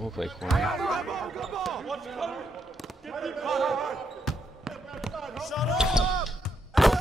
I'm gonna play corner.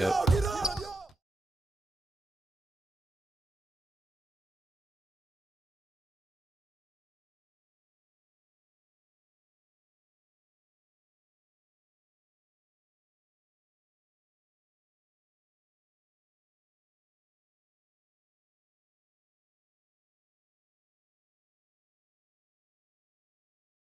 Yep.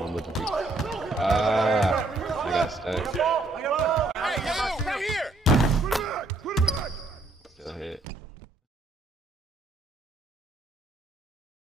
I'm looking for Ah, I got stuck.